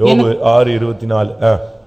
யோபு ஆறு இருபத்தி நாலு.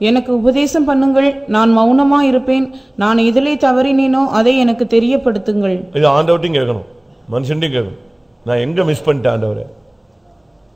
எனக்கு உபதேசம் பண்ணுங்கள் நான் மௌனமா இருப்பேன் நான் எதிலே தவறினேனோ அதை எனக்கு தெரியப்படுத்துங்கள். இது ஆண்டவர்ட்டையும் கேட்கணும் மனுஷன்ட்டையும் கேட்கணும். நான் எங்க மிஸ் பண்ணிட்டேன் ஆண்டவரை?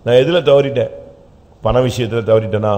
நான் எதுல தவறிட்டேன்? பண விஷயத்துல தவறிட்டேனா?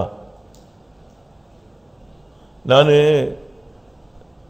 நான்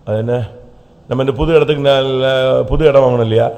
அது என்ன? நம்ம இந்த புது இடத்துக்கு நல்ல புது இடம் வாங்கணும் இல்லையா?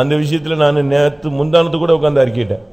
அந்த விஷயத்துல நான் நேற்று முந்தானத்து கூட உட்காந்து அறிக்கிட்டேன்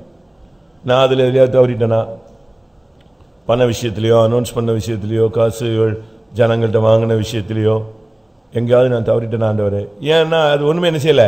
நான் அதில் எதுலையாவது தவறிட்டேனா? பண விஷயத்துலையோ அனௌன்ஸ் பண்ண விஷயத்துலையோ காசு ஜனங்கள்கிட்ட வாங்கின விஷயத்துலையோ எங்கேயாவது நான் தவறிட்டேன் ஆண்டவரே? ஏன்னா அது ஒன்றுமே என்ன செய்யலை?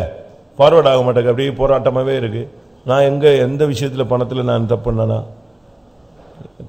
ஃபார்வர்ட் ஆக மாட்டேங்க அப்படியே போராட்டமாகவே இருக்குது நான் எங்கே எந்த விஷயத்தில் பணத்தில் நான் தப்பு பண்ணேனா?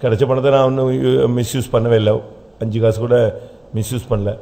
கிடைச்ச பணத்தை நான் ஒன்றும் மிஸ்யூஸ் பண்ணவே இல்லை. அஞ்சு காசு கூட மிஸ்யூஸ் பண்ணல.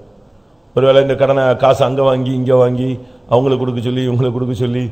ஒருவேளை இந்த கடனை காசு அங்கே வாங்கி இங்கே வாங்கி அவங்களுக்கு கொடுக்க சொல்லி இவங்களுக்கு கொடுக்க சொல்லி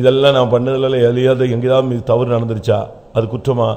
இதெல்லாம் நான் பண்ணதில்ல எதையாவது எங்கேயாவது தவறு நடந்துருச்சா? அது குற்றமா?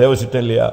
தேவசித்தம் இல்லையா?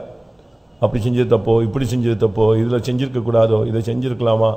அப்படி செஞ்சது தப்போ இப்படி செஞ்சது தப்போ இதில் செஞ்சுருக்க கூடாதோ இதை செஞ்சுருக்கலாமா?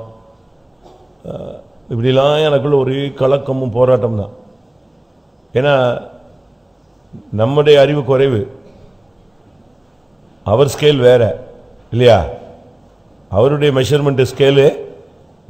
இப்படிலாம் எனக்குள்ள ஒரே கலக்கமும் போராட்டம் தான். ஏன்னா நம்முடைய அறிவு குறைவு. அவர் ஸ்கேல் வேற இல்லையா? அவருடைய மெஷர்மெண்ட் ஸ்கேலு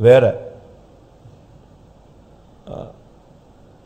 வேற.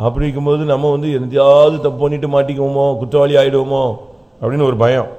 அப்படி இருக்கும்போது நம்ம வந்து எந்தையாவது தப்பு பண்ணிட்டு மாட்டிக்குவோமோ குற்றவாளி ஆகிடுவோமோ அப்படின்னு ஒரு பயம்.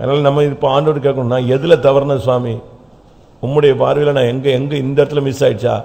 அதனால் நம்ம இப்போ ஆண்டோடு கேட்கணும் நான் எதில் தவறுனேன் சுவாமி? உம்முடைய பார்வையில் நான் எங்கே எங்கே இந்த இடத்துல மிஸ் ஆகிடுச்சா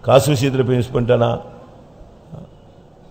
காசு விஷயத்தில் போய் மிஸ் பண்ணிட்டேனா?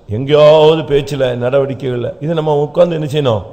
எங்கேயாவது பேச்சில் நடவடிக்கைகளில். இது நம்ம உட்காந்து என்ன செய்யணும்?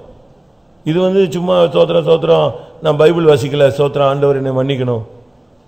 இது வந்து சும்மா சோத்திரம் சோத்திரம். நான் பைபிள் வாசிக்கல சோத்திரம். ஆண்டவர் என்னை மன்னிக்கணும்.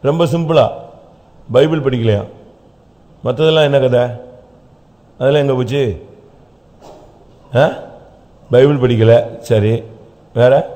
ரொம்ப சிம்பிளாக பைபிள் படிக்கலையா? மற்றதெல்லாம் என்ன கதை? அதெல்லாம் எங்கே போச்சு? ஆ? பைபிள் படிக்கலை. சரி. வேறு?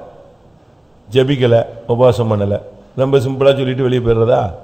ஜெபிக்கலை உபவாசம் பண்ணலை. ரொம்ப சிம்பிளாக சொல்லிட்டு வெளியே போயிடுறதா?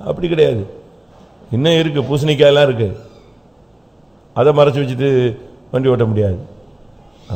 அப்படி கிடையாது. இன்னும் இருக்குது பூசணிக்காயெல்லாம் இருக்குது அதை மறைச்சி வச்சுட்டு வண்டி ஓட்ட முடியாது. ஆ.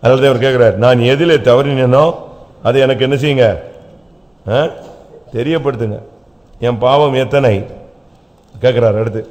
அதனால தான் அவர் கேட்குறாரு நான் எதில் தவறினேனோ அதை எனக்கு என்ன செய்யுங்க? ஆ? தெரியப்படுத்துங்க. என் பாவம் எத்தனை? கேட்குறார் அடுத்து.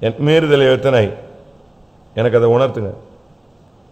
என் மீறுதலை எத்தனை? எனக்கு அதை உணர்த்துங்க.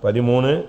பதிமூணு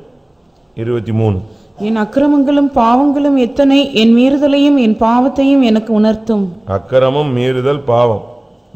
இருபத்தி மூணு. என் அக்கிரமங்களும் பாவங்களும் எத்தனை? என் மீறுதலையும் என் பாவத்தையும் எனக்கு உணர்த்தும். அக்கிரமம் மீறுதல் பாவம்.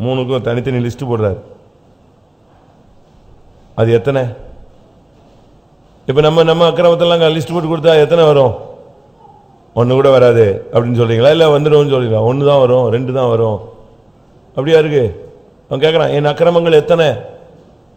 மூணுக்கும் தனித்தனி லிஸ்ட் போடுறாரு. அது எத்தனை? இப்ப நம்ம நம்ம அக்கிரமத்தெல்லாம் லிஸ்ட் போட்டு கொடுத்தா எத்தனை வரும்? ஒன்று கூட வராது அப்படின்னு சொல்றீங்களா? இல்லை வந்துடும்னு சொல்றீங்களா? ஒன்று தான் வரும் ரெண்டு தான் வரும். அப்படியா இருக்கு? அவன் கேட்குறான் என் அக்கிரமங்கள் எத்தனை?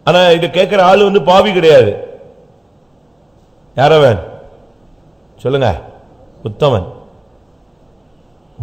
ஆனால் இது கேட்குற ஆள் வந்து பாவி கிடையாது. யாரவன் சொல்லுங்க. உத்தமன்.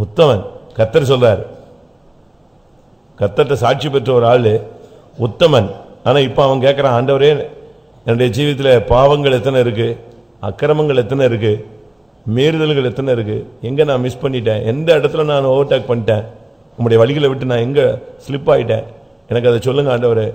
உத்தமன். கத்தர் சொல்றாரு. கத்தர்ட்ட சாட்சி பெற்ற ஒரு ஆள் உத்தமன். ஆனால் இப்போ அவன் கேட்குறான் ஆண்டவரே என்னுடைய ஜீவிதத்தில் பாவங்கள் எத்தனை இருக்குது அக்கிரமங்கள் எத்தனை இருக்குது மீறுதல்கள் எத்தனை இருக்குது எங்கே நான் மிஸ் பண்ணிட்டேன்? எந்த இடத்துல நான் ஓவர்டேக் பண்ணிட்டேன்? உங்களுடைய வழிகளை விட்டு நான் எங்கே ஸ்லிப் ஆகிட்டேன் எனக்கு அதை சொல்லுங்கள் ஆண்டவர்.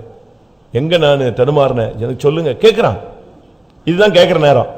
எங்கே நான் தடுமாறினேன்? எனக்கு சொல்லுங்கள் கேட்குறான் இதுதான் கேட்குற நேரம்.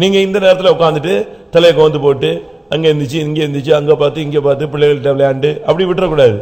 நீங்க இந்த நேரத்தில் உட்காந்துட்டு தலையை கோந்து போட்டு அங்கே இருந்துச்சு இங்கே இருந்துச்சு அங்கே பார்த்து இங்கே பார்த்து பிள்ளைகள்கிட்ட விளையாண்டு அப்படி விட்டுறக்கூடாது.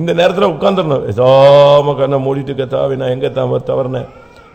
இந்த நேரத்தில் உட்காந்துடணும் ஏதாம கண்ணை மூடிட்டு கத்தாவே நான் எங்கே தான் தவறினேன்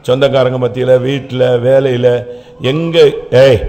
சொந்தக்காரங்க மத்தியில வீட்டில் வேலையில எங்கே ஏய்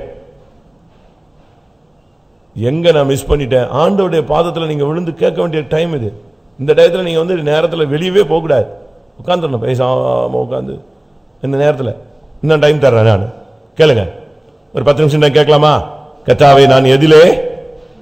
எங்கே நான் மிஸ் பண்ணிட்டேன்? ஆண்டோடைய பாதத்துல நீங்க விழுந்து கேட்க வேண்டிய டைம் இது. இந்த டயத்தில் நீங்க வந்து நேரத்தில் வெளியவே போகக்கூடாது. உட்காந்துடணும் பேசாமல் உட்காந்து இந்த நேரத்தில். இன்னும் டைம் தர்றேன் நான். கேளுங்க. ஒரு பத்து நிமிஷம் நான் கேட்கலாமா? கத்தாவே நான் எதிலே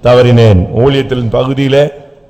தவறினேன். ஊழியத்தின் பகுதியில்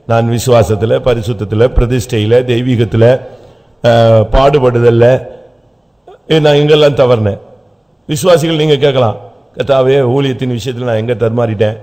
நான் விசுவாசத்தில் பரிசுத்தத்தில் பிரதிஷ்டையில் தெய்வீகத்தில் பாடுபடுதலில். பாடுபடுதல்ல நான் எங்கெல்லாம் தவறினேன். விசுவாசிகள் நீங்கள் கேட்கலாம். கத்தாவே ஊழியத்தின் விஷயத்தில் நான் எங்கே தருமாறிட்டேன்?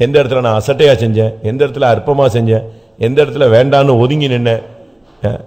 எந்த இடத்துல நான் அசட்டையாக செஞ்சேன்? எந்த இடத்துல அற்பமாக செஞ்சேன்? எந்த இடத்துல வேண்டான்னு ஒதுங்கி நின்னேன்? அஹ்,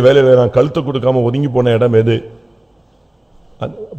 வேலையில் நான் கழுத்தை கொடுக்காம ஒதுங்கி போன இடம் எது?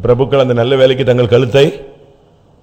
பிரபுக்கள் அந்த நல்ல வேலைக்கு தங்கள் கழுத்தை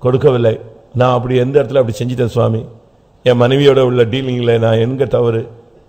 கொடுக்கவில்லை. நான் அப்படி எந்த இடத்துல அப்படி செஞ்சிட்டேன் சுவாமி? என் மனைவியோட உள்ள டீலிங்கில் நான் எங்கே தவறு?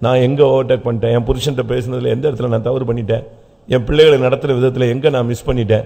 நான் எங்கே ஓவர்டேக் பண்ணிட்டேன்? என் புருஷன்கிட்ட பேசுனதில் எந்த இடத்துல நான் தவறு பண்ணிட்டேன்? என் பிள்ளைகளை நடத்துகிற விதத்தில் எங்கே நான் மிஸ் பண்ணிட்டேன்?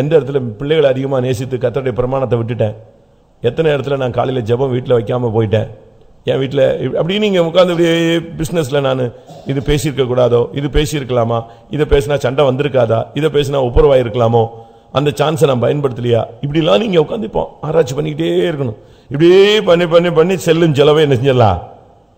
எந்த இடத்துல பிள்ளைகளை அதிகமாக நேசித்து கத்தருடைய பிரமாணத்தை விட்டுட்டேன்? எத்தனை இடத்துல நான் காலையில் ஜெபம் வீட்டில் வைக்காமல் போயிட்டேன்? என் வீட்டில் அப்படி நீங்கள் உட்காந்து இப்படி பிஸ்னஸில் நான் இது பேசியிருக்க கூடாதோ இது பேசியிருக்கலாமா இதை பேசினா சண்டை வந்திருக்காதா இதை பேசினா ஒப்புரவாயிருக்கலாமோ அந்த சான்ஸை நான் பயன்படுத்தலையா? இப்படிலாம் நீங்கள் உட்காந்துப்போம் ஆராய்ச்சி பண்ணிக்கிட்டே இருக்கணும். இப்படியே பண்ணி பண்ணி பண்ணி செல்லும் செலவை என்ன செஞ்சிடலாம்?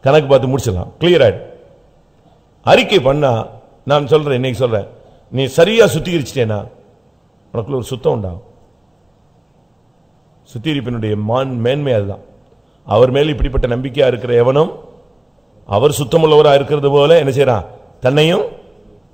கணக்கு பார்த்து முடிச்சிடலாம். கிளியர் அறிக்கை பண்ணால் நான் சொல்கிறேன் இன்னைக்கு சொல்கிறேன் நீ சரியாக சுத்திகரிச்சிட்டேனா உனக்குள்ள ஒரு சுத்தம் உண்டாகும். சுத்திகரிப்பினுடைய மான் மேன்மை அதுதான். அவர் மேல் இப்படிப்பட்ட நம்பிக்கையா இருக்கிற எவனும் அவர் சுத்தமுள்ளவராக இருக்கிறது போல என்ன செய்யறான் தன்னையும்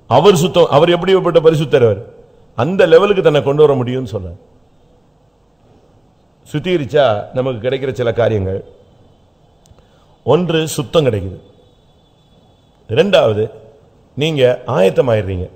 அவர் சுத்தம் அவர் எப்படிப்பட்ட பரிசுத்தரவர் அந்த லெவலுக்கு தன்னை கொண்டு வர முடியும்னு சொல்ல சுத்திகரிச்சா நமக்கு கிடைக்கிற சில காரியங்கள். ஒன்று சுத்தம் கிடைக்குது. ரெண்டாவது நீங்க ஆயத்தமாயிடுறீங்க.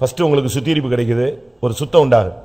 ஃபஸ்ட்டு உங்களுக்கு சுத்திகரிப்பு கிடைக்குது ஒரு சுத்தம் உண்டாகும்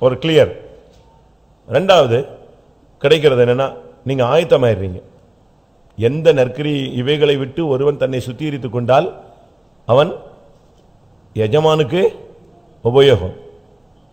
ஒரு கிளியர் ரெண்டாவது கிடைக்கிறது என்னன்னா நீங்கள் ஆயத்தமாயிடுறீங்க. எந்த நற்கிரி இவைகளை விட்டு ஒருவன் தன்னை சுத்திகரித்து கொண்டால் அவன் எஜமானுக்கு உபயோகம்.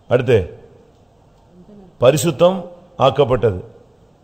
அடுத்து பரிசுத்தம் ஆக்கப்பட்டது.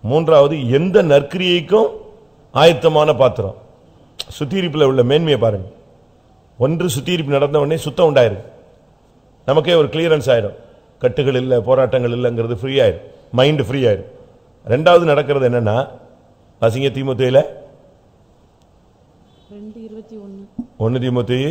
மூன்றாவது எந்த நற்கிரியைக்கும் ஆயத்தமான பாத்திரம். சுத்திகரிப்பில் உள்ள மேன்மையை பாருங்க. ஒன்று சுத்திகரிப்பு நடந்த உடனே சுத்தம் உண்டாயிருக்கு. நமக்கே ஒரு கிளியரன்ஸ் ஆயிடும். கட்டுகள் இல்லை போராட்டங்கள் இல்லைங்கிறது ஃப்ரீ ஆயிடும் மைண்ட் ஃப்ரீ ஆயிடும் ரெண்டாவது நடக்கிறது என்னன்னா பசிங்க தீமுத்தையில? ஒன்னு தீமுத்தையு?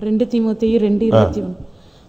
ரெண்டு தீமோத்தேயு ரெண்டு இருபத்தி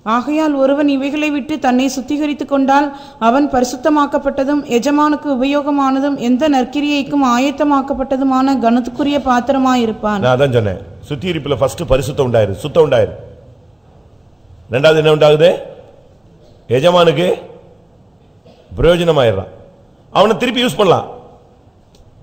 ஆகையால் ஒருவன் இவைகளை விட்டு தன்னை சுத்திகரித்துக் கொண்டால் அவன் பரிசுத்தமாக்கப்பட்டதும் எஜமானுக்கு உபயோகமானதும் எந்த நற்கிரியைக்கும் ஆயத்தமாக்கப்பட்டதுமான கனத்துக்குரிய பாத்திரமாயிருப்பான். நான் அதான் சொன்னேன். சுத்திகரிப்புல பரிசுத்தம் உண்டாயிரு சுத்தம் உண்டாயிரு. ரெண்டாவது என்ன உண்டாகுது? எஜமானுக்கு பிரயோஜனமாயிடுறான். அவனை திருப்பி யூஸ் பண்ணலாம்.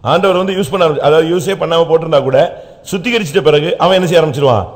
ஆண்டவர் வந்து யூஸ் பண்ண அதாவது யூஸே பண்ணாம போட்டிருந்தா கூட சுத்திகரிச்சிட்ட பிறகு அவன் என்ன செய்ய ஆரம்பிச்சிருவான்?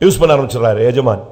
யூஸ் பண்ண ஆரம்பிச்சிடறாரு எஜமான்.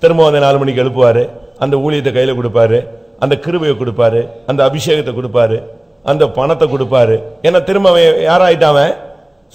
திரும்ப வந்து நாலு மணிக்கு எழுப்புவாரு. அந்த ஊழியத்தை கையில் கொடுப்பாரு. அந்த கிருபையை கொடுப்பாரு. அந்த அபிஷேகத்தை கொடுப்பாரு. அந்த பணத்தை கொடுப்பாரு. ஏன்னா திரும்ப அவன் யாராயிட்டான் அவன்?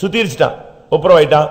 சுத்திரிச்சிட்டான் ஒப்புரவாயிட்டான்.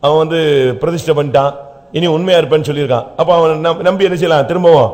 அவன் வந்து பிரதிஷ்டை பண்ணிட்டான். இனி உண்மையாக இருப்பேன்னு சொல்லியிருக்கான். அப்போ அவன் நம்- நம்பி என்ன செய்யலாம்? திரும்பவும்.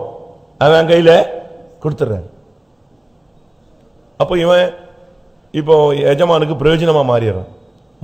அவன் கையில் கொடுத்துறான். அப்போ இவன் இப்போ எஜமானுக்கு பிரயோஜனமா மாறிடுறான்.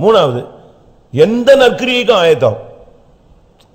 மூணாவது எந்த நற்கிரியைக்கும் ஆயத்தம்.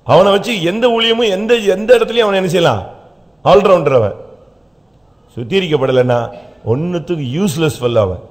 அவனை வச்சு எந்த ஊழியமும் எந்த எந்த இடத்துலயும் அவனை என்ன செய்யலாம்? ஆல்ரவுண்டர் அவன். சுத்திகரிக்கப்படலைன்னா ஒன்னுத்துக்கு யூஸ்லெஸ் ஃபெல் அவன்.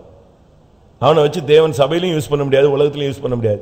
அவனை வச்சு தேவன் சபையிலையும் யூஸ் பண்ண முடியாது உலகத்துலையும் யூஸ் பண்ண முடியாது.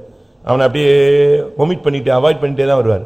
அவனை அப்படியே ஒமிட் பண்ணிட்டு அவாய்ட் பண்ணிட்டே தான் வருவார்.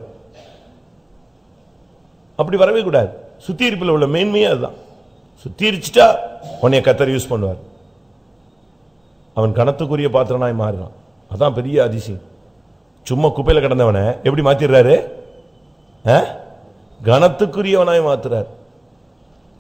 அப்படி வரவே கூடாது. சுத்திகரிப்பில் உள்ள மேன்மையே அதுதான். சுத்திகரிச்சிட்டா உன்னைய கத்தர் யூஸ் பண்ணுவார். அவன் கணத்துக்குரிய பாத்திரனாய் மாறினான் அதான் பெரிய அதிசயம். சும்மா குப்பையில் கிடந்தவனை எப்படி மாத்திடுறாரு? ஆ? கனத்துக்குரியவனாய் மாத்துறார்.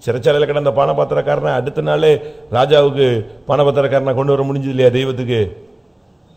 சிறைச்சாலையில் கிடந்த பானபாத்திரக்காரனை அடுத்த நாளே ராஜாவுக்கு பானபாத்திரக்காரனை கொண்டு வர முடிஞ்சது இல்லையா தெய்வத்துக்கு?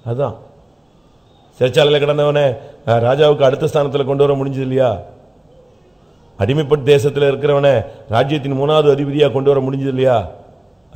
அதான். சிறைச்சாலையில் கிடந்தவனை ராஜாவுக்கு அடுத்த ஸ்தானத்தில் கொண்டு வர முடிஞ்சது இல்லையா? அடிமைப்பட்ட தேசத்தில் இருக்கிறவனை ராஜ்யத்தின் மூணாவது அதிபதியாக கொண்டு வர முடிஞ்சது இல்லையா?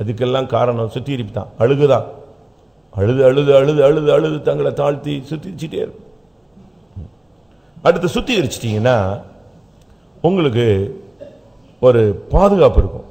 அதுக்கெல்லாம் காரணம் சுத்திகரிப்பு தான் அழுகுதான். அழுது அழுது அழுது அழுது அழுது தங்களை தாழ்த்தி சுத்திச்சிட்டே இருக்கும். அடுத்து சுத்திகரிச்சிட்டீங்கன்னா உங்களுக்கு ஒரு பாதுகாப்பு இருக்கும்.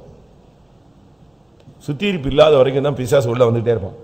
சுத்திகரிப்பு இல்லாத வரைக்கும் தான் பிசாசு உள்ள வந்துகிட்டே இருப்பான்.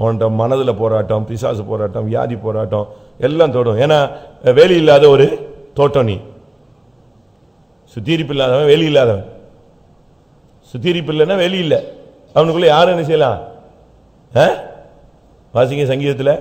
அவன்கிட்ட மனதில் போராட்டம் பிசாசு போராட்டம் வியாதி போராட்டம் எல்லாம் தோடும். ஏன்னா வேலி இல்லாத ஒரு தோட்டம் நீ சுத்திகரிப்பு இல்லாதவன் வேலி இல்லாதவன். சுத்திகரிப்பு இல்லைன்னா வேலி இல்லை. அவனுக்குள்ள யாரும் என்ன செய்யலாம்? வாசிங்க சங்கீதத்தில்.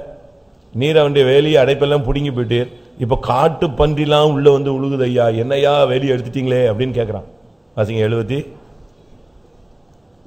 நீர் அவனுடைய வேலியை அடைப்பெல்லாம் பிடுங்கி போயிட்டு இப்ப காட்டு பன்றிலாம் உள்ள வந்து உழுகுது ஐயா. என்னையா வேலி எடுத்துட்டீங்களே அப்படின்னு கேட்கறான் வாசிங்க எழுபத்தி.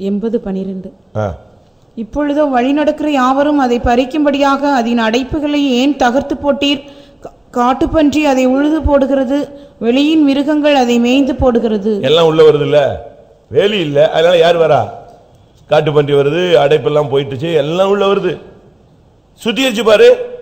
எண்பது பனிரெண்டு. இப்பொழுதோ வழிநடக்கிற யாவரும் அதை பறிக்கும்படியாக அதன் அடைப்புகளை ஏன் தகர்த்து போட்டீர்? காட்டுப்பன்றி அதை உழுது போடுகிறது வெளியின் மிருகங்கள் அதை மேய்ந்து போடுகிறது. எல்லாம் உள்ள வருது இல்ல? வேலி இல்ல. அதனால யார் வரா? காட்டுப்பன்றி வருது அடைப்பெல்லாம் போயிட்டுச்சு எல்லாம் உள்ள வருது. சுத்திகரிச்சு பாரு.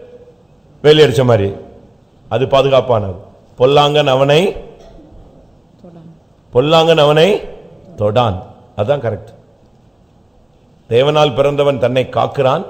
வேலி அடிச்ச மாதிரி. அது பாதுகாப்பானது. பொல்லாங்கன் அவனை பொல்லாங்கன் அவனை தொடான். அதுதான் கரெக்ட் தேவனால் பிறந்தவன் தன்னை காக்கிறான்.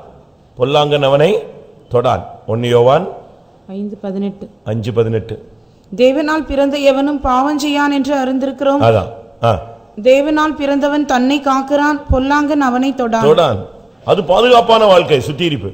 பொல்லாங்கன் அவனை தொடான். ஒன்னு யோவான் ஐந்து பதினெட்டு. அஞ்சு பதினெட்டு. தேவனால் பிறந்த எவனும் பாவம் செய்யான் என்று அறிந்திருக்கிறோம். அதான் தேவனால் பிறந்தவன் தன்னை காக்கிறான் பொல்லாங்கன் அவனை தொடான். தொடான். அது பாதுகாப்பான வாழ்க்கை சுத்திகரிப்பு.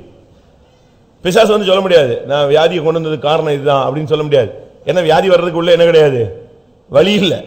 பிசாசு வந்து சொல்ல முடியாது. நான் வியாதியை கொண்டு வந்தது காரணம் இதுதான் அப்படின்னு சொல்ல முடியாது. என்ன வியாதி வர்றதுக்கு உள்ள என்ன கிடையாது? வழி இல்ல.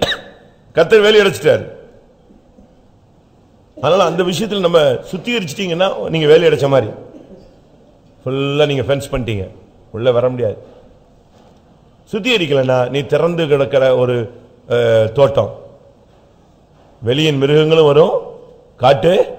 கத்தர் வேலை அடைச்சிட்டாரு. அதனால அந்த விஷயத்தில் நம்ம சுத்திகரிச்சிட்டீங்கன்னா நீங்க வேலை அடைச்ச மாதிரி. ஃபுல்லா நீங்க ஃபென்ஸ் பண்ணிட்டீங்க. உள்ள வர முடியாது. சுத்திகரிக்கலன்னா நீ திறந்து கிடக்கிற ஒரு அஹ், தோட்டம். வெளியின் மிருகங்களும் வரும் காட்டு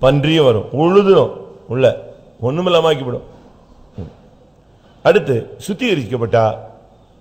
பன்றியும் வரும். உழுதும் உள்ள. ஒண்ணுமில்லாமக்கிவிடும். அடுத்து சுத்திகரிக்கப்பட்டா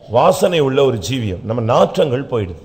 வாசனை உள்ள ஒரு ஜீவியம். நம்ம நாற்றங்கள் போயிடுது.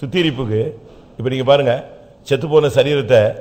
சுத்திகரிப்புக்கு இப்ப நீங்க பாருங்க செத்து போன சரீரத்தை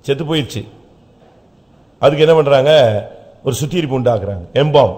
செத்து போயிடுச்சு. அதுக்கு என்ன பண்றாங்க? ஒரு சுத்திகரிப்பு உண்டாக்குறாங்க. எம்பாம்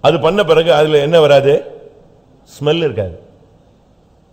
அது பண்ண பிறகு அதில் என்ன வராது? ஸ்மெல் இருக்காது.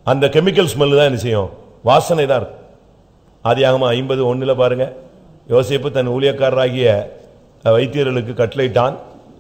அந்த கெமிக்கல் ஸ்மெல் தான் என்ன செய்யும்? வாசனை தான் இருக்கும். ஆதியாகமா ஐம்பது ஒன்றில் பாருங்கள் யோசிப்பு தன் ஊழியக்காரராகிய வைத்தியர்களுக்கு கட்டளையிட்டான்.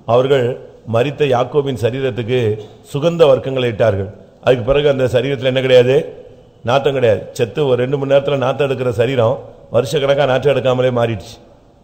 அவர்கள் மறித்த யாக்கோபின் சரீரத்துக்கு சுகந்த வர்க்கங்களை இட்டார்கள். அதுக்கு பிறகு அந்த சரீரத்தில் என்ன கிடையாது? நாத்தம் கிடையாது. செத்து ஒரு ரெண்டு மணி நேரத்தில் நாற்றம் எடுக்கிற சரீரம் வருஷக்கணக்காக நாற்றம் எடுக்காமலே மாறிடுச்சு.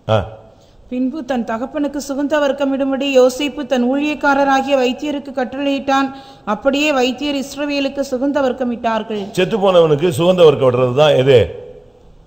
ஆ. பின்பு தன் தகப்பனுக்கு சுகந்த வர்க்கமிடும்படி யோசிப்பு தன் ஊழியக்காரராகிய வைத்தியருக்கு கட்டளையிட்டான். அப்படியே வைத்தியர் இஸ்ரவேலுக்கு சுகந்த வர்க்கமிட்டார்கள். செத்து போனவனுக்கு சுகந்த வர்க்கம் விடுறது தான் எது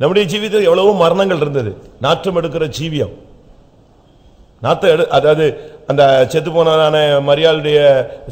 நம்முடைய ஜீவிதத்தில் எவ்வளவோ மரணங்கள் இருந்தது. நாற்றம் எடுக்கிற ஜீவியம். நாத்த எடு அதாவது அந்த செத்து போனதான மரியாளுடைய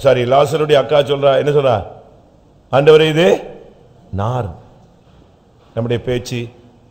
சாரி லாசருடைய அக்கா சொல்றா என்ன சொல்றா? ஆண்டவரே இது நார். நம்முடைய பேச்சு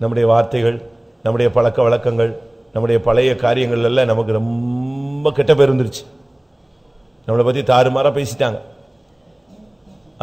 நம்முடைய வார்த்தைகள் நம்முடைய பழக்க வழக்கங்கள் நம்முடைய பழைய காரியங்கள்லாம் நமக்கு ரொம்ப கெட்ட பேர் இருந்துருச்சு நம்மளை பற்றி தாறுமாறாக பேசிட்டாங்க.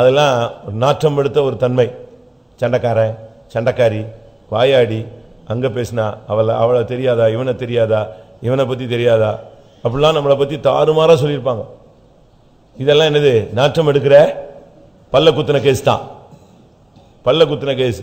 அதெல்லாம் ஒரு நாற்றம் எடுத்த ஒரு தன்மை. சண்டைக்காரன் சண்டைக்காரி வாயாடி அங்கே பேசினா அவளை அவளை தெரியாதா இவனை தெரியாதா இவனை பற்றி தெரியாதா? அப்படிலாம் நம்மளை பற்றி தாறுமாறாக சொல்லியிருப்பாங்க. இதெல்லாம் என்னது? நாற்றம் எடுக்கிற பல்ல குத்துன கேஸ் தான். பல்ல குத்துன கேஸ்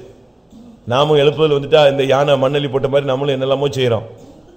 நாமும் எழுப்புதல் வந்துட்டா இந்த யானை மண்ணெல்லி போட்ட மாதிரி நம்மளும் என்னெல்லாமோ செய்கிறோம்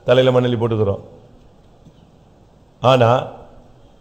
தலையில் மண்ணலி போட்டுக்கிறோம். ஆனால்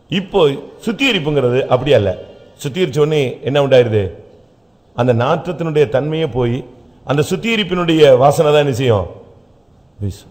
இப்போ சுத்திகரிப்புங்கிறது அப்படி அல்ல. சுத்திகரிச்ச உடனே என்ன உண்டாயிருது? அந்த நாற்றத்தினுடைய தன்மையே போய் அந்த சுத்திகரிப்பினுடைய வாசனை தான் என்ன செய்யும்? வீசும்.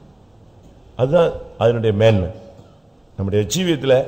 அதுதான் அதனுடைய மேன்மை. நம்முடைய ஜீவியத்தில்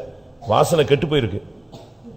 வாசனை கெட்டு போயிருக்கு.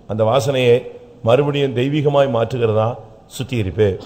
அந்த வாசனையை மறுபடியும் தெய்வீகமாய் மாற்றுகிறதா? சுத்திகரிப்பு.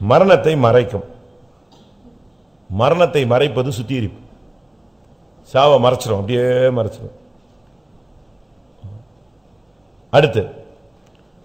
மரணத்தை மறைக்கும். மரணத்தை மறைப்பது சுத்திகரிப்பு. சாவை மறைச்சிடும் அப்படியே மறைச்சிடும் அடுத்து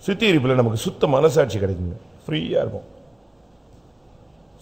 சுத்திகரிப்புல நமக்கு சுத்த மனசாட்சி கிடைக்குங்க. ஃப்ரீயாக இருக்கும்.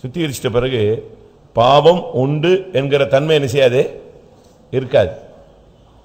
சுத்திகரிச்சிட்ட பிறகு பாவம் உண்டு என்கிற தன்மை என்ன செய்யாது? இருக்காது.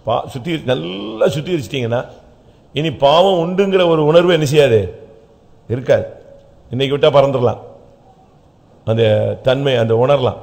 பா சுத்தி நல்லா சுத்திகரிச்சிட்டீங்கன்னா இனி பாவம் உண்டுங்கிற ஒரு உணர்வு என்ன செய்யாது? இருக்காது. இன்னைக்கு விட்டால் பறந்துடலாம். அந்த தன்மை அந்த உணரலாம்.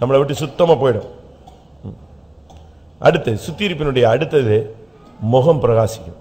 நம்மளை விட்டு சுத்தமாக போயிடும். அடுத்து சுத்தியிருப்பினுடைய அடுத்தது முகம் பிரகாசிக்கும்.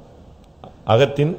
அகத்தின்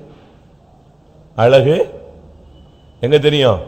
அழகு எங்க தெரியும்?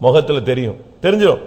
முகத்துல தெரியும். தெரிஞ்சிடும்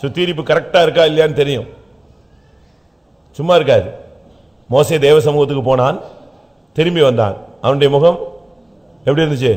சுத்திகரிப்பு கரெக்டா இருக்கா இல்லையான்னு தெரியும். சும்மா இருக்காது. மோசை தேவ சமூகத்துக்கு போனான் திரும்பி வந்தான். அவனுடைய முகம் எப்படி இருந்துச்சு?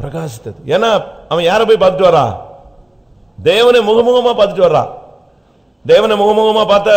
பிரகாசித்தது. ஏன்னா அவன் யாரை போய் பார்த்துட்டு வரா? தேவனை முகமுகமாக பார்த்துட்டு வர்றான் தேவனை முகமுகமா பார்த்த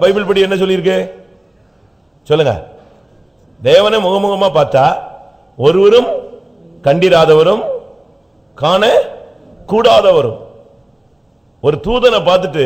பைபிள் படி என்ன சொல்லியிருக்கு? சொல்லுங்க. தேவனை முகமுகமா பார்த்தா ஒருவரும் கண்டிராதவரும் காண கூடாதவரும். ஒரு தூதனை பார்த்துட்டு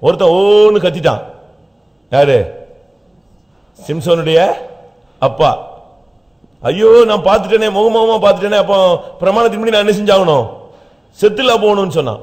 ஒருத்தன் ஓன்னு கத்திட்டான். யாரு? சிம்சோனுடைய அப்பா. ஐயோ நான் பார்த்துட்டேனே முகமுகமா பார்த்துட்டேனே அப்போ பிரமாணத்தின் படி நான் என்ன செஞ்சாகணும்? செத்துல போகணும்னு சொன்னான்.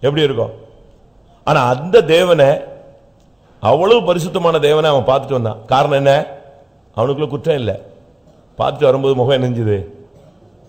எப்படி இருக்கும்? ஆனா அந்த தேவனை அவ்வளவு பரிசுத்தமான தேவனை அவன் பார்த்துட்டு வந்தான். காரணம் என்ன? அவனுக்குள்ள குற்றம் இல்லை. பார்த்துட்டு வரும்போது முகம் என்ன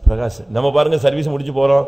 பிரகாஷ் நம்ம பாருங்க சர்வீஸ் முடிச்சு போறோம்.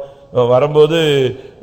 வரும்போது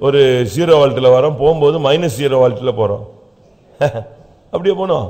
ஒரு ஜீரோ வால்ட்டில் வரோம். போகும்போது மைனஸ் ஜீரோ வால்ட்டில் போகிறோம் அப்படியே போனோம்.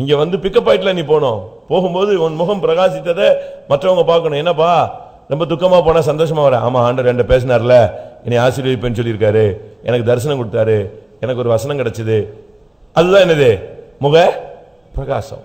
இங்கே வந்து பிக்கப் ஆயிட்டுல நீ போனோம். போகும்போது உன் முகம் பிரகாசித்ததை மற்றவங்க பார்க்கணும். என்னப்பா? ரொம்ப துக்கமாக போனால் சந்தோஷமாக வரேன் ஆமாம் ஆண்டர் என்கிட்ட பேசினார்ல. என்னை ஆசீர்வதிப்பேன்னு சொல்லியிருக்காரு. எனக்கு தரிசனம் கொடுத்தாரு. எனக்கு ஒரு வசனம் கிடைச்சது. அதுதான் என்னது? முக பிரகாசம்.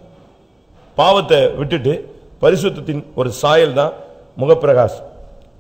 பாவத்தை விட்டுட்டு பரிசுத்தத்தின் ஒரு சாயல் தான் முகப்பிரகாசம்.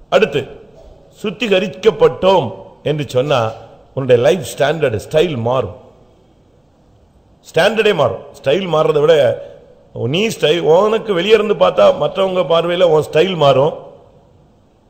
அடுத்து சுத்திகரிக்கப்பட்டோம் என்று சொன்னா உன்னுடைய லைஃப் ஸ்டாண்டர்டு ஸ்டைல் மாறும். ஸ்டாண்டர்டே மாறும். ஸ்டைல் மாறுறதை விட நீ ஸ்டைல் உனக்கு வெளியே இருந்து பார்த்தா மற்றவங்க பார்வையில் உன் ஸ்டைல் மாறும்.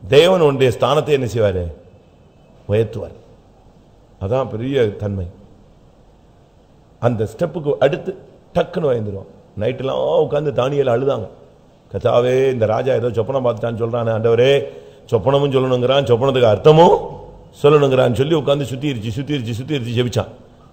தேவன் உன்னுடைய ஸ்தானத்தை என்ன செய்வாரு? உயர்த்துவார். அதான் பெரிய தன்மை. அந்த ஸ்டெப்புக்கு அடுத்து டக்குன்னு பயந்துருவான் நைட்டெல்லாம் உட்காந்து தானியில் அழுதாங்க. கதாவே இந்த ராஜா ஏதோ சொப்பனம் பார்த்துட்டான்னு சொல்கிறான் ஆண்டவரே சொப்பனமும் சொல்லணுங்கிறான் சொப்பனத்துக்கு அர்த்தமும் சொல்லணுங்கிறான்னு சொல்லி உட்காந்து சுத்திருச்சு சுத்திருச்சு சுத்திருச்சு ஜெபிச்சான்.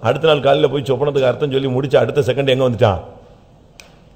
அடுத்த நாள் காலையில் போய் சொப்பனத்துக்கு அர்த்தம் சொல்லி முடிச்சு அடுத்த செகண்ட் எங்கே வந்துட்டான்?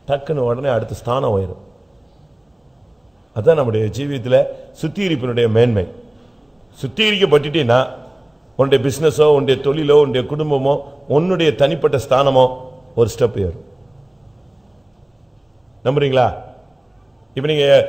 டக்குன்னு உடனே அடுத்த ஸ்தானம் உயரும் அதுதான் நம்முடைய ஜீவியத்தில் சுத்திகரிப்பினுடைய மேன்மை. சுத்திகரிக்கப்பட்டுட்டீன்னா உன்னுடைய பிஸ்னஸோ உன்னுடைய தொழிலோ உன்னுடைய குடும்பமோ உன்னுடைய தனிப்பட்ட ஸ்தானமோ ஒரு ஸ்டெப் ஏறும். நம்புறீங்களா? இப்போ நீங்கள்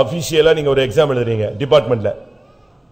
அஃபிஷியலாக நீங்கள் ஒரு எக்ஸாம் எழுதுறீங்க டிபார்ட்மெண்ட்டில்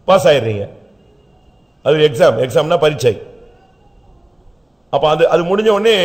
பாஸ் ஆயிடுறீங்க. அது எக்ஸாம் எக்ஸாம்னா பரீட்சை. அப்போ அது அது முடிஞ்ச உடனே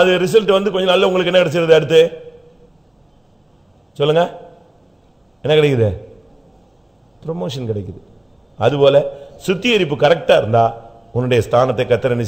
அது ரிசல்ட் வந்து கொஞ்சம் நல்ல உங்களுக்கு என்ன கிடைச்சிருது அடுத்து? சொல்லுங்க. என்ன கிடைக்குது? ப்ரொமோஷன் கிடைக்குது. அதுபோல் சுத்திகரிப்பு கரெக்டாக இருந்தால் உன்னுடைய ஸ்தானத்தை கத்தர் என்ன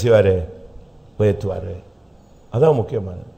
உயர்த்துவார். அதான் முக்கியமானது.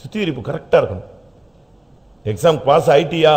சுத்திகரிப்பு கரெக்டாக இருக்கணும். எக்ஸாம் பாஸ் ஆயிட்டியா?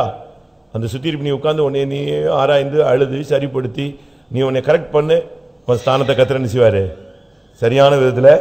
அந்த சுத்திகரிப்பு நீ உட்காந்து உன்னை நீ ஆராய்ந்து அழுது சரிப்படுத்தி நீ உன்னை கரெக்ட் பண்ணு உன் ஸ்தானத்தை கத்தர் என்ன சரியான விதத்தில்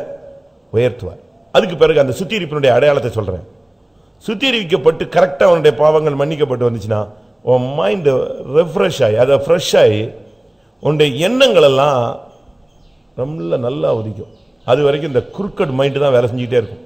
உயர்த்துவார். அதுக்கு பிறகு அந்த சுத்திகரிப்பினுடைய அடையாளத்தை சொல்கிறேன் சுத்திகரிக்கப்பட்டு கரெக்டாக உன்னுடைய பாவங்கள் மன்னிக்கப்பட்டு வந்துச்சுன்னா உன் மைண்டு ரெஃப்ரெஷ் ஆகி அதை ஃப்ரெஷ் ஆகி உன்னுடைய எண்ணங்கள் எல்லாம் ரொம்ப நல்லா உதிக்கும். அது வரைக்கும் இந்த குறுக்கட் மைண்டு தான் வேலை செஞ்சுக்கிட்டே இருக்கும்.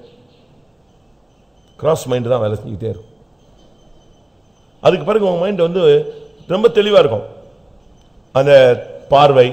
கிராஸ் மைண்டு தான் வேலை செஞ்சுக்கிட்டே இருக்கும். அதுக்கு பிறகு உங்கள் மைண்டு வந்து ரொம்ப தெளிவாக இருக்கும். அந்த பார்வை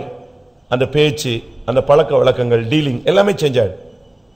அந்த பேச்சு அந்த பழக்க வழக்கங்கள் டீலிங் எல்லாமே சேஞ்ச் ஆகிடும்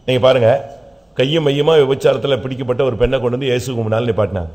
நீங்கள் பாருங்கள் கையும் மையமாக விபச்சாரத்தில் பிடிக்கப்பட்ட ஒரு பெண்ணை கொண்டு வந்து இயேசுக்கு முன்னால் நிப்பாட்டினாங்க.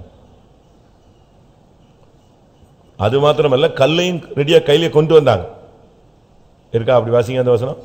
அது மாத்திரமல்ல கல்லையும் ரெடியா கையில கொண்டு வந்தாங்க. இருக்கா? அப்படி வாசிங்க அந்த வசனம்.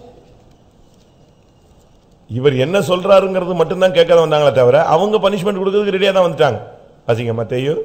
இவர் என்ன சொல்றாருங்கிறது மட்டும்தான் கேட்காத வந்தாங்களே தவிர அவங்க பனிஷ்மெண்ட் கொடுக்கறதுக்கு ரெடியா தான் வந்துட்டாங்க. வாசிங்க மத்தையோ.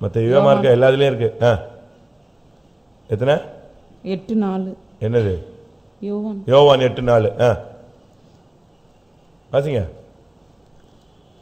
மத்தையோ மார்க்க? எல்லாத்துலயும் இருக்கு. ஆ. எத்தனை? எட்டு நாலு. என்னது? யோவான். யோவான் எட்டு நாலு. ஆ. வாசிங்க.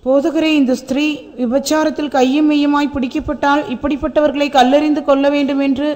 போதகரே இந்த ஸ்திரீ விபச்சாரத்தில் கையும் மெய்யுமாய் பிடிக்கப்பட்டால் இப்படிப்பட்டவர்களை கல்லெறிந்து கொள்ள வேண்டும் என்று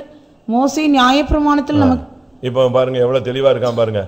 மோசே நியாயப்பிரமாணத்தில் நமக்கு இப்போ பாருங்க எவ்வளவு தெளிவா இருக்கான் பாருங்க.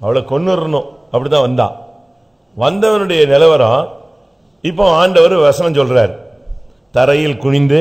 அவளை கொன்னுறணும். அப்படிதான் வந்தான் வந்தவனுடைய நிலவரம் இப்போ ஆண்டவர் வசனம் சொல்றார். தரையில் குனிந்து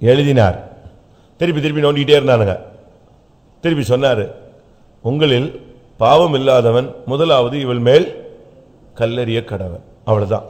எழுதினார். திருப்பி திருப்பி நோண்டிக்கிட்டே இருந்தானுங்க. திருப்பி சொன்னாரு உங்களில் பாவம் இல்லாதவன் முதலாவது இவள் மேல் கல்லறிய கடவன். அவ்வளவுதான்.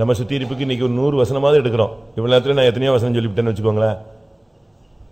நம்ம சுத்தியிருப்புக்கு இன்னைக்கு ஒரு நூறு வசனமாவது எடுக்கிறோம். இவ்வளவு நேரத்துல நான் எத்தனையோ வசனம் சொல்லிவிட்டேன்னு வச்சுக்கோங்களேன்.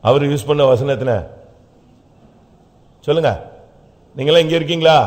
அவர் யூஸ் பண்ண வசனம் எத்தனை? சொல்லுங்க. நீங்களாம் இங்க இருக்கீங்களா?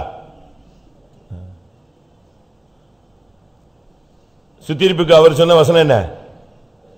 சுத்திருப்புக்கு அவர் சொன்ன வசனம் என்ன?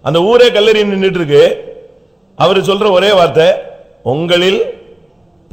அந்த ஊரே கல்லறி நின்றுட்டு இருக்கு அவர் சொல்ற ஒரே வார்த்தை உங்களில்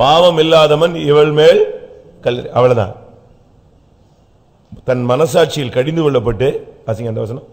பாவம் இல்லாதவன் இவள் மேல் கல்லறி அவ்வளவுதான். தன் மனசாட்சியில் கடிந்து கொள்ளப்பட்டு வாசிங்க அந்த வசனம்.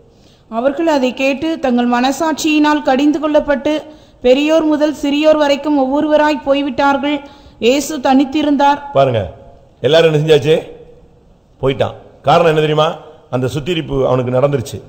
அவர்கள் அதை கேட்டு தங்கள் மனசாட்சியினால் கடிந்து கொள்ளப்பட்டு பெரியோர் முதல் சிறியோர் வரைக்கும் ஒவ்வொருவராய் போய்விட்டார்கள். இயேசு தனித்திருந்தார். பாருங்க எல்லாரும் என்ன செஞ்சாச்சு? போயிட்டான். காரணம் என்ன தெரியுமா? அந்த சுத்திரிப்பு அவனுக்கு நடந்துருச்சு.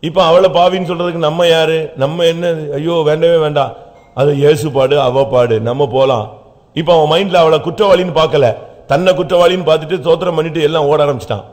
இப்ப அவளை பாவின்னு சொல்றதுக்கு நம்ம யாரு? நம்ம என்ன? ஐயோ வேண்டவே வேண்டாம். அது இயேசு பாடு அவ பாடு நம்ம போலாம். இப்ப அவன் மைண்ட்ல அவளை குற்றவாளின்னு பார்க்கல. தன்னை குற்றவாளின்னு பார்த்துட்டு தோத்திரம் பண்ணிட்டு எல்லாம் ஓட ஆரம்பிச்சிட்டான்.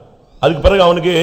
அதுக்கு பிறகு அவனுக்கு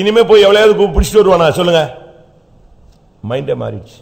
இனிமே போய் எவ்வளையாவது பிடிச்சிட்டு வருவானா? சொல்லுங்க. மைண்டே மாறிடுச்சு.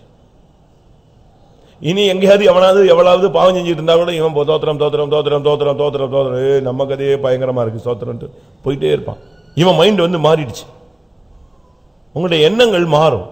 இனி எங்கேயாவது எவனாவது எவ்வளவு பாவம் செஞ்சுட்டு இருந்தா கூட இவன் தோத்திரம் தோத்திரம் தோத்திரம் தோத்திரம் தோத்திரம் தோத்திரம் நம்ம கதையே பயங்கரமா இருக்கு சோத்திரம்ட்டு போயிட்டே இருப்பான். இவன் மைண்ட் வந்து மாறிடுச்சு. உங்களுடைய எண்ணங்கள் மாறும்.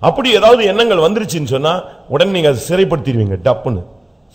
அப்படி ஏதாவது எண்ணங்கள் வந்துருச்சுன்னு சொன்னா உடனே நீங்க அதை சிறைப்படுத்திடுவீங்க டப்புன்னு.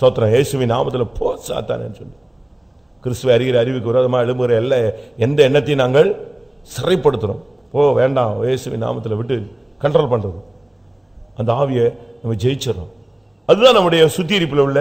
சோத்திரம் இயேசுவின் நாமத்தில் போ சாத்தானேன்னு சொல்லி. கிறிஸ்துவ அறிகிற அறிவுக்கு விரோதமாக எழும்புகிற எல்லா எந்த எண்ணத்தையும் நாங்கள் சிறைப்படுத்துகிறோம் ஓ வேண்டாம் இயேசுவின் நாமத்தில் விட்டு கண்ட்ரோல் பண்ணுறோம் அந்த ஆவியை நம்ம ஜெயிச்சிடறோம். அதுதான் நம்முடைய சுத்திகரிப்பில் உள்ள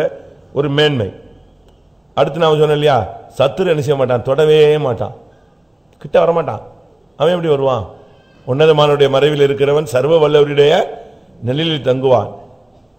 ஒரு மேன்மை. அடுத்து நான் சொன்னேன் இல்லையா? சத்துரு என்ன செய்ய மாட்டான்? தொடவே மாட்டான். கிட்ட வர மாட்டான். அவன் எப்படி வருவான்? உன்னதமானுடைய மறைவில் இருக்கிறவன் சர்வ வல்லவருடைய நிழலில் தங்குவான்.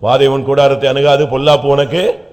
வாதைவன் கூடாரத்தை அணுகாது பொல்லாப்பு உனக்கு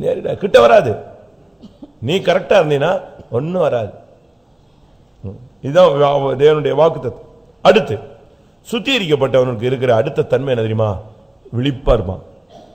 நேரிட கிட்ட வராது. நீ கரெக்டா இருந்தீனா ஒன்றும் வராது. இதுதான் தேவனுடைய வாக்குத்தத்தம். அடுத்து சுத்திகரிக்கப்பட்டவனுக்கு இருக்கிற அடுத்த தன்மை என்ன தெரியுமா? விழிப்பா இருப்பான்.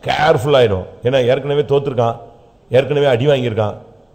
கேர்ஃபுல் ஆயிடும். ஏன்னா ஏற்கனவே தோத்துருக்கான். ஏற்கனவே அடி வாங்கியிருக்கான்.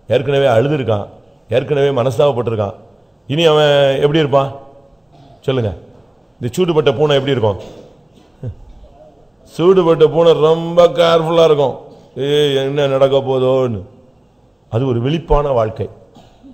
ஏற்கனவே அழுதுருக்கான். ஏற்கனவே மனஸ்தாபப்பட்டிருக்கான். இனி அவன் எப்படி இருப்பான்? சொல்லுங்க. இந்த சூடுபட்ட பூனை எப்படி இருக்கும்? சூடுபட்ட பூனை ரொம்ப கேர்ஃபுல்லாக இருக்கும். ஏய் என்ன நடக்க போதோன்னு. அது ஒரு விழிப்பான வாழ்க்கை.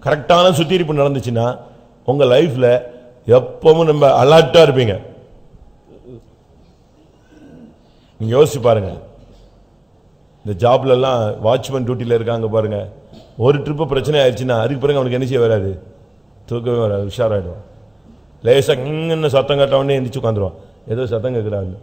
கரெக்டான சுத்திகரிப்பு நடந்துச்சுன்னா உங்க லைஃப்ல எப்பவும் நம்ம அலர்ட்டா இருப்பீங்க. நீங்கள் யோசிச்சு பாருங்க. இந்த ஜாப்ல எல்லாம் வாட்ச்மேன் டியூட்டியில் இருக்காங்க பாருங்க. ஒரு ட்ரிப்பு பிரச்சனை ஆயிடுச்சுன்னா அதுக்கு பிறகு அவனுக்கு என்ன செய்ய வராது. தூக்கமே வராது உஷாராயிடும் லேசாக இங்கன்னு சத்தம் கேட்டவொடனே எந்திரிச்சு உட்காந்துருவான் ஏதோ சத்தம் கேட்குறாங்க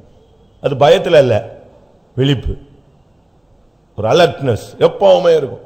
அது பயத்தில் இல்லை விழிப்பு. ஒரு அலர்ட்னஸ் எப்பவுமே இருக்கும்.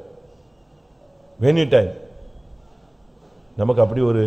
எனி டைம் நமக்கு அப்படி ஒரு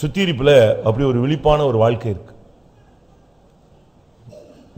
சுத்திரிப்புல அப்படி ஒரு விழிப்பான ஒரு வாழ்க்கை இருக்கு.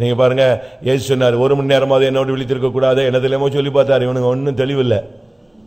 நீங்க பாருங்க ஏசு சொன்னார் ஒரு மணி நேரமாவது என்னோட விழித்திருக்க கூடாது. என்னதுலேயுமோ சொல்லி பார்த்தாரு. இவனுங்க ஒன்றும் தெளிவில்லை.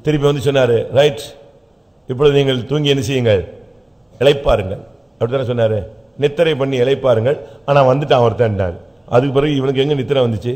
திருப்பி வந்து சொன்னார் ரைட் இப்பொழுது நீங்கள் தூங்கி என்ன செய்யுங்கள்? இளைப்பாருங்கள். அப்படித்தானே சொன்னார். நித்திரை பண்ணி இழைப்பாருங்கள் ஆனால் வந்துட்டான் ஒருத்தன்டார் அதுக்கு பிறகு இவனுக்கு எங்க நித்திரை வந்துச்சு?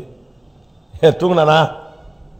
தூங்கினானா?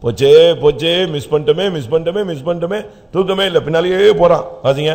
போச்சே போச்சே மிஸ் பண்ணிட்டோமே மிஸ் பண்ணிட்டோமே மிஸ் பண்ணிட்டோமே. தூக்கமே இல்லை. பின்னாலேயே போறான். வாசிங்க.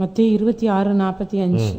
மத்திய இருபத்தி ஆறு நாற்பத்தி அஞ்சு.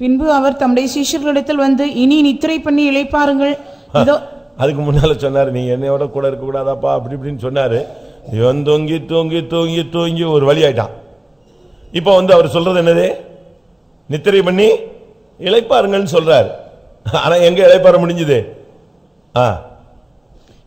பின்பு அவர் தம்முடைய சீஷர்களிடத்தில் வந்து இனி நித்திரை பண்ணி இளைப்பாருங்கள். இதோ. அதுக்கு முன்னால சொன்னாரு நீ என்னையோட கூட இருக்க கூடாதாப்பா அப்படி இப்படின்னு சொன்னாரு. இவன் தூங்கி தூங்கி தூங்கி தூங்கி ஒரு வழி ஆயிட்டான். இப்போ வந்து அவர் சொல்றது என்னது? நித்திரை பண்ணி இளைப்பாருங்கன்னு சொல்றாரு. ஆனா எங்க இளைப்பாற முடிஞ்சது? ஆ.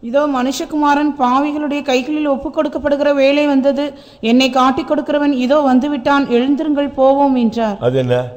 இதோ மனுஷகுமாரன் பாவிகளுடைய கைகளில் ஒப்புக் கொடுக்கப்படுகிற வேலை வந்தது. என்னை காட்டிக் கொடுக்கிறவன் இதோ வந்துவிட்டான். எழுந்திருங்கள் போவோம் என்றார். அது என்ன?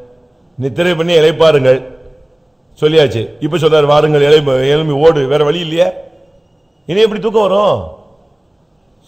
நித்திரை பண்ணி இளைப்பாருங்கள். சொல்லியாச்சு. இப்ப சொல்றாரு வாருங்கள் இளை எழும்பி ஓடு. வேற வழி இல்லையே? இனி எப்படி தூக்கம் வரும்?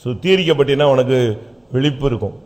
சுத்திகரிக்கப்பட்டீங்கன்னா உனக்கு விழிப்பு இருக்கும்.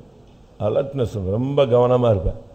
அலர்ட்னஸ் ரொம்ப கவனமா இருப்பேன்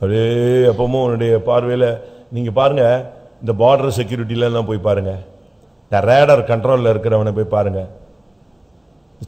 அப்படியே எப்பவும் உன்னுடைய பார்வையில் நீங்கள் பாருங்கள் இந்த பார்டர் செக்யூரிட்டிலலாம் போய் பாருங்கள் இந்த ரேடர் கண்ட்ரோலில் இருக்கிறவனை போய் பாருங்கள்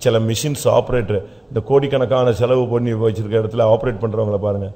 சில மிஷின்ஸ் ஆப்ரேட்டர் இந்த கோடிக்கணக்கான செலவு பண்ணி வச்சிருக்க இடத்துல ஆப்ரேட் பண்ணுறவங்கள பாருங்கள்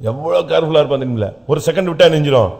எவ்வளோ கேர்ஃபுல்லாக இருப்பான் தெரியுமில்ல? ஒரு செகண்ட் விட்டால் நெஞ்சிடும்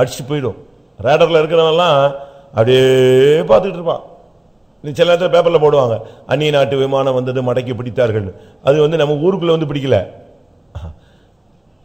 அடிச்சு போயிடும். ரேடரில் இருக்கிறவன்லாம் அப்படியே பார்த்துக்கிட்டு இருப்பான். சில நேரத்தில் பேப்பரில் போடுவாங்க. அந்நிய நாட்டு விமானம் வந்தது மடக்கி பிடித்தார்கள். அது வந்து நம்ம ஊருக்குள்ளே வந்து பிடிக்கல.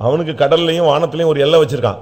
அவனுக்கு கடல்லையும் வானத்திலையும் ஒரு எல்லை வச்சிருக்கான்.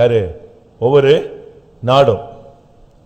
யாரு? ஒவ்வொரு நாடும்.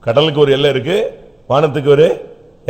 கடலுக்கு ஒரு எல்லை இருக்கு வானத்துக்கு ஒரு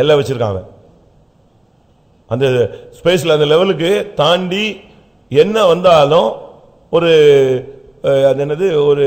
எல்லை வச்சிருக்காங்க அந்த ஸ்பேஸில் அந்த லெவலுக்கு தாண்டி என்ன வந்தாலும் ஒரு அது என்னது? ஒரு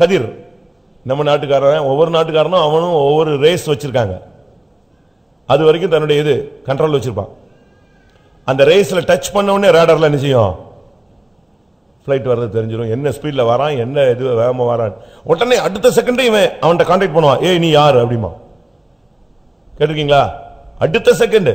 கதிர். நம்ம நாட்டுக்காரன் ஒவ்வொரு நாட்டுக்காரனும் அவனும் ஒவ்வொரு ரேஸ் வச்சிருக்காங்க. அது வரைக்கும் தன்னுடைய இது கண்ட்ரோல் வச்சிருப்பான். அந்த ரேஸில் டச் பண்ண உடனே ரேடரில் என்ன செய்யும்? ஃப்ளைட் வர்றது தெரிஞ்சிடும் என்ன ஸ்பீடில் வரான் என்ன இது வேகமாக வரான். உடனே அடுத்த செகண்டே இவன் அவன்கிட்ட கான்டாக்ட் பண்ணுவான். ஏய் நீ யார்? அப்படிமா கேட்டிருக்கீங்களா? அடுத்த செகண்டு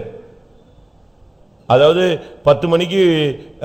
அதாவது பத்து மணிக்கு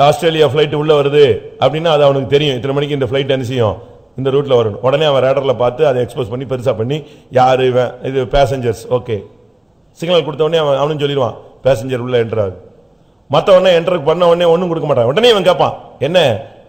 ஆஸ்திரேலியா ஃப்ளைட் உள்ளே வருது அப்படின்னா அது அவனுக்கு தெரியும். இத்தனை மணிக்கு இந்த ஃப்ளைட் என்ன செய்யும்? இந்த ரூட்டில் வரணும். உடனே அவன் ரேடரில் பார்த்து அதை எக்ஸ்போஸ் பண்ணி பெருசாக பண்ணி யார் இவன்? இது பேசஞ்சர்ஸ் ஓகே சிக்னல் கொடுத்தவொடனே அவன் அவனும் சொல்லிடுவான். பேசஞ்சர் உள்ளே என்ட்ராது மற்றவொடனே என்ட்ருக்கு பண்ண உடனே ஒன்றும் கொடுக்க மாட்டான். உடனே இவன் கேட்பான் என்ன?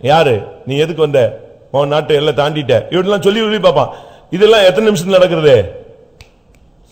யாரு? நீ எதுக்கு வந்த? உன் நாட்டை எல்லாம் தாண்டிட்ட. இப்படிலாம் சொல்லி சொல்லி பார்ப்பான். இதெல்லாம் எத்தனை நிமிஷத்துல நடக்கிறது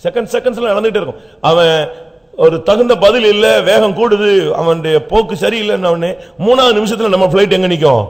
செகண்ட் செகண்ட்ஸ்ல நடந்துகிட்டே இருக்கும். அவன் ஒரு தகுந்த பதில் இல்லை வேகம் கூடுது அவனுடைய போக்கு சரியில்லைன்னு மூணாவது நிமிஷத்துல நம்ம ஃப்ளைட் எங்க நிற்கும்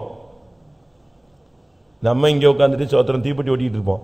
நம்ம இங்கே உட்காந்துட்டு சோத்திரம் தீப்பெட்டி ஓட்டிகிட்டு இருப்போம்.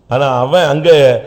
ஆனால் அவன் அங்கே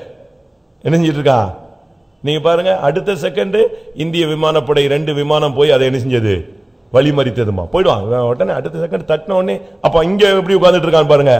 இணைஞ்சிட்டு இருக்கா? இருக்கான் நீங்க பாருங்க அடுத்த செகண்டு இந்திய விமானப்படை ரெண்டு விமானம் போய் அதை என்ன செஞ்சது வழி மறித்ததுமா போயிடுவான் உடனே அடுத்த செகண்ட் தட்டின உடனே அப்போ இங்கே எப்படி உட்காந்துட்டு இருக்கான்னு பாருங்க.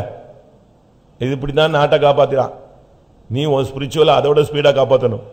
இது இப்படிதான் நாட்டை காப்பாற்றிடான் நீ உன் ஸ்பிரிச்சுவலாக அதோட ஸ்பீடாக காப்பாற்றணும்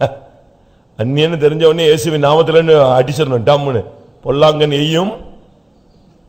அந்நியன்னு தெரிஞ்ச உடனே இயேசுவின் நாமத்துலன்னு அடிச்சிடணும் டம்முன்னு. பொல்லாங்கன் எய்யும்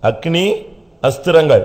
அக்னி அஸ்திரங்கள்.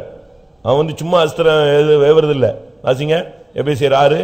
அவன் வந்து சும்மா அஸ்திரம் எது வேவுறதில்லை வாசிங்க எபேசியர் ஆறு.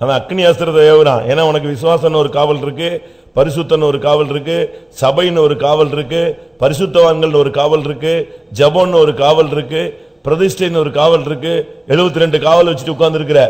அவன் அக்னி அஸ்திரத்தை ஏவுறான். ஏன்னா உனக்கு விசுவாசம்னு ஒரு காவல் இருக்குது பரிசுத்தன்னு ஒரு காவல் இருக்கு சபைன்னு ஒரு காவல் இருக்கு பரிசுத்தவான்கள்னு ஒரு காவல் இருக்கு ஜபோன்னு ஒரு காவல் இருக்கு பிரதிஷ்டைன்னு ஒரு காவல் இருக்கு 72 ரெண்டு காவல் வச்சுட்டு உட்கார்ந்து இருக்கிற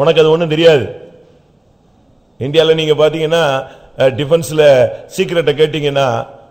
உனக்கு அது ஒன்றும் தெரியாது. இந்தியாவில் நீங்க பாத்தீங்கன்னா டிஃபென்ஸ்ல சீக்கிரட்டை கேட்டீங்கன்னா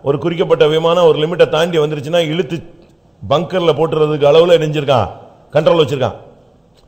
ஒரு குறிக்கப்பட்ட விமானம் ஒரு லிமிட்டை தாண்டி வந்துருச்சுன்னா இழுத்து பங்கர்ல போட்டுறதுக்கு அளவில் நெஞ்சிருக்கான் கண்ட்ரோல் வச்சிருக்கான்.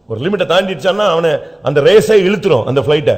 ஒரு லிமிட்டை தாண்டிடுச்சான்னா அவனை அந்த ரேஸை இழுத்துரும் அந்த ஃப்ளைட்டை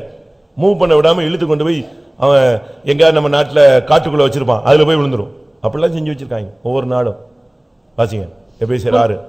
மூவ் பண்ண விடாம இழுத்து கொண்டு போய் அவன் எங்கேயாவது நம்ம நாட்டுல காட்டுக்குள்ள வச்சிருப்பான். அதுல போய் விழுந்துரும். அப்படிலாம் செஞ்சு வச்சிருக்காங்க. ஒவ்வொரு நாடும். வாசிங்க. எபேசியர் ஆறு.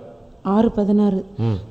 ஆறு பதினாறு.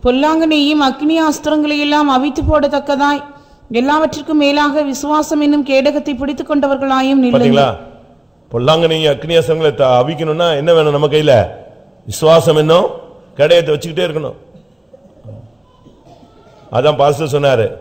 பொல்லாங்கனையும் அக்னி அஸ்திரங்களை எல்லாம் அவித்து போடத்தக்கதாய் எல்லாவற்றிற்கும் மேலாக விசுவாசம் என்னும் கேடகத்தை பிடித்துக் கொண்டவர்களாயும் பாத்தீங்களா? பொல்லாங்கனையும் அக்னியாசங்களை த- அவிக்கணும்னா என்ன வேணும் நம்ம கையில? விசுவாசம் என்னும் கடையத்தை வச்சுக்கிட்டே இருக்கணும். அதான் பாஸ்டர் சொன்னாரு.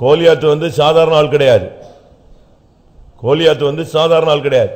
கோலியாத்து வந்து சாதாரண ஆள் கிடையாது. கோலியாத்து வந்து சாதாரண ஆள் கிடையாது.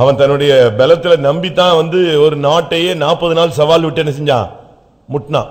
அவன் தன்னுடைய பலத்தில் நம்பித்தான் வந்து ஒரு நாட்டையே நாற்பது நாள் சவால் விட்டு என்ன செஞ்சான்? முட்டினான்.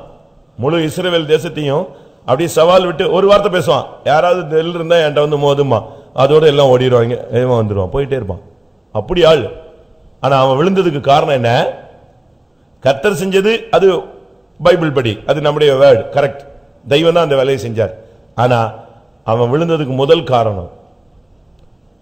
முழு இஸ்ரவேல் தேசத்தையும் அப்படியே சவால் விட்டு ஒரு வார்த்தை பேசுவான். யாராவது நெல் இருந்தால் என்கிட்ட வந்து மோதுமா அதோடு எல்லாம் ஓடிடுவாங்க. எதுவும் வந்துடுவான் போயிட்டே இருப்பான். அப்படி ஆள். ஆனால் அவன் விழுந்ததுக்கு காரணம் என்ன? கத்தர் செஞ்சது அது பைபிள் படி. அது நம்முடைய வேர்டு கரெக்ட் தெய்வம் தான் அந்த வேலையை செஞ்சார். ஆனால் அவன் விழுந்ததுக்கு முதல் காரணம்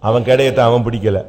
அவன் கிடையத்தை அவன் பிடிக்கல.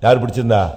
யார் பிடிச்சிருந்தா?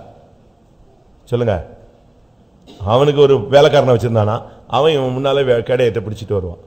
சொல்லுங்க. அவனுக்கு ஒரு வேலைக்காரனை வச்சுருந்தானா? அவன் இவன் முன்னாலே கிடையத்தை பிடிச்சிட்டு வருவான்.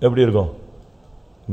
எப்படி இருக்கும்?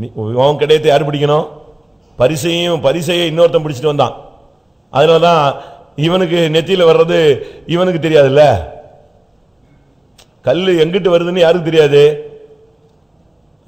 நீ- உன் யார் பிடிக்கணும்? பரிசையும் பரிசையை இன்னொருத்தன் பிடிச்சிட்டு வந்தான். அதனால தான் இவனுக்கு நெத்தியில் வர்றது இவனுக்கு தெரியாதுல்ல? கல் எங்கிட்டு வருதுன்னு யாருக்கு தெரியாது?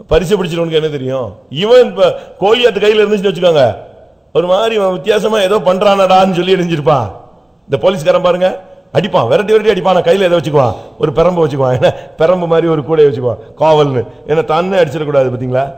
பரிசு பிடிச்சிருவனுக்கு என்ன தெரியும்? இவன் இப்ப கோலியாத்து கையில் இருந்துச்சுன்னு வச்சுக்கோங்க. ஒரு மாதிரி இவன் வித்தியாசமா ஏதோ பண்றானடான்னு சொல்லி எரிஞ்சிருப்பான் இந்த போலீஸ்காரன் பாருங்க அடிப்பான். விரட்டி விரட்டி அடிப்பான். கையில் எதை ஏதோ வச்சுக்குவான். ஒரு பெரம்பு வச்சுக்குவான். என்ன? பெரம்பு மாதிரி ஒரு கூடை வச்சுக்குவான். காவல்னு. என்ன தானே அடிச்சிடக்கூடாது பார்த்தீங்களா?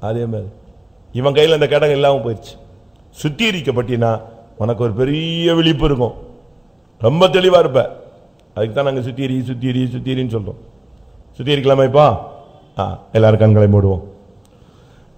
அதே மாதிரி. இவன் கையில் அந்த கடங்க இல்லாமல் போயிடுச்சு சுத்திகரிக்கப்பட்டினா உனக்கு ஒரு பெரிய விழிப்பு இருக்கும். ரொம்ப தெளிவாக இருப்ப. அதுக்கு தான் நாங்கள் சுத்தியரி சுத்தியரி சுத்தியரின்னு சொல்கிறோம் சுத்திகரிக்கலாமா இப்போ? எல்லாரும் கண்களை மூடுவோம்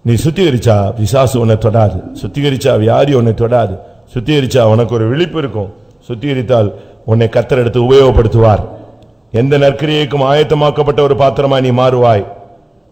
நீ சுத்திகரிச்சா பிசாசு உன்னை தொடாது சுத்திகரிச்சா வியாதி உன்னை தொடாது சுத்திகரிச்சா உனக்கு ஒரு விழிப்பு இருக்கும் சுத்திகரித்தால் உன்னை கத்தர் எடுத்து உபயோகப்படுத்துவார் எந்த நற்கிரியைக்கும் ஆயத்தமாக்கப்பட்ட ஒரு பாத்திரமா நீ மாறுவாய்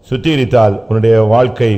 சுத்திகரித்தால் உன்னுடைய வாழ்க்கை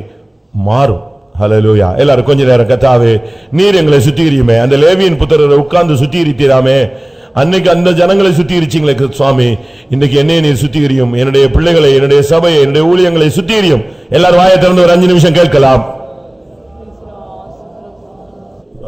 மாறும் ஹலலூயா எல்லாரும் கொஞ்ச நேரம் கத்தாவே நீர் எங்களை சுத்திகரியுமே அந்த லேவியின் புத்திரரை உட்கார்ந்து சுத்திகரித்தீராமே அன்னைக்கு அந்த ஜனங்களை சுத்திகரிச்சீங்களே கிறிஸ்து சுவாமி இன்னைக்கு என்னைய நீர் சுத்திகரியும் என்னுடைய பிள்ளைகளை என்னுடைய சபையை என்னுடைய ஊழியங்களை சுத்திகரியும் எல்லாரும் வாயை திறந்து ஒரு அஞ்சு நிமிஷம் கேட்கலாம்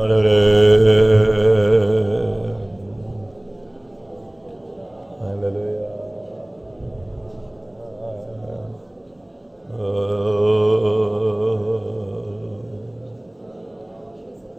ஆண்டவரே. Hallelujah.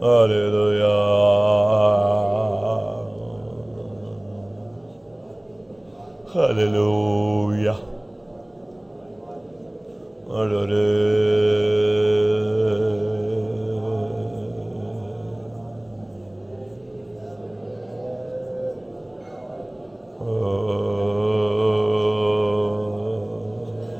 Hallelujah.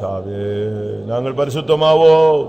கர்த்தாவே நாங்கள் பரிசுத்தமாவோம்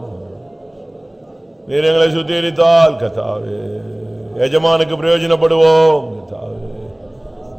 நீர் எங்களை சுத்திகரித்தால் கத்தாவே எஜமானுக்கு பிரயோஜனப்படுவோம் கத்தாவே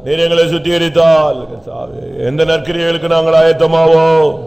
நீர் எங்களை சுத்திகரித்தால் கத்தாவே எந்த நற்கிரியர்களுக்கு நாங்கள் ஆயத்தமாவோம்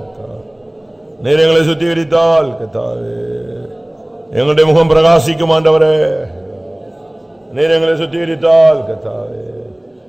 நீர் எங்களை சுத்திகரித்தால் கத்தாவே எங்களுடைய முகம் பிரகாசிக்கும் ஆண்டவரே நீர் எங்களை சுத்திகரித்தால் கத்தாவே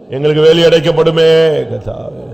எங்களுக்கு வேலி அடைக்கப்படுமே கத்தாவே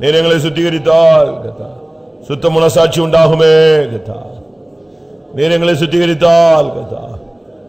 நீர் எங்களை சுத்திகரித்தால் கத்தா சுத்த மனசாட்சி உண்டாகுமே கத்தா நீர் எங்களை சுத்திகரித்தால் கத்தா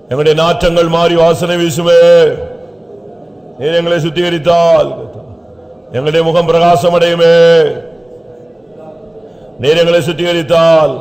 எங்களுடைய நாற்றங்கள் மாறி வாசனை வீசுமே. நீர் எங்களை சுத்திகரித்தால் கத்தா எங்களுடைய முகம் பிரகாசம் அடையுமே. நீர் எங்களை சுத்திகரித்தால்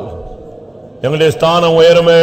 எங்களுடைய ஸ்தானம் உயருமே.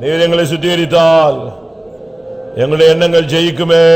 நீர் எங்களை சுத்திகரித்தால் எங்களுடைய எண்ணங்கள் ஜெயிக்குமே.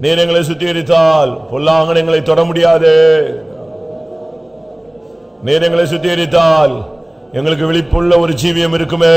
நீர் எங்களை சுத்திகரித்தால் பொல்லாங்கன் எங்களை தொட முடியாது. நீர் எங்களை சுத்திகரித்தால் எங்களுக்கு விழிப்புள்ள ஒரு ஜீவியம் இருக்குமே.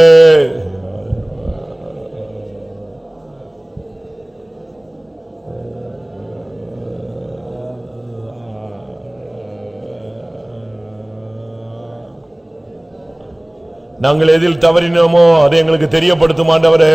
நாங்கள் எதில் தவறினோமோ அதை எங்களுக்கு தெரியப்படுத்தும் ஆண்டவரே.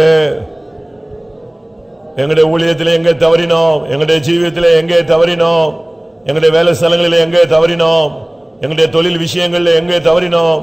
எங்களுடைய ஊழியத்தில் எங்கே தவறினோம் எங்களுடைய ஜீவியத்தில் எங்கே தவறினோம் எங்களுடைய வேலை ஸ்தலங்களில் எங்கே தவறினோம் எங்களுடைய தொழில் விஷயங்களில் எங்கே தவறினோம்.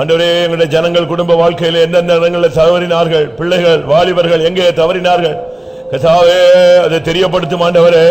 ஆண்டவரே எங்களுடைய ஜனங்கள் குடும்ப வாழ்க்கையில் எந்தெந்த இடங்களில் தவறினார்கள் பிள்ளைகள் வாலிபர்கள் எங்கே தவறினார்கள். கசாவே அதை தெரியப்படுத்தும் ஆண்டவரே.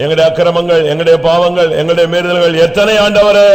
எங்களுடைய அக்கிரமங்கள் எங்களுடைய பாவங்கள் எங்களுடைய மீறுதல்கள் எத்தனை ஆண்டவரே.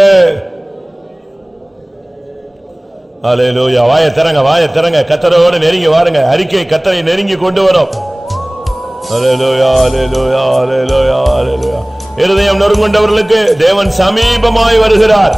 அல்லேலூயா வாய திறங்க வாயை திறங்க. கத்தரோடு நெருங்கி வாருங்க. அறிக்கை கத்தரை நெருங்கி கொண்டு வரும். இருதயம் நொறுங்கொண்டவர்களுக்கு தேவன் சமீபமாய் வருகிறார்.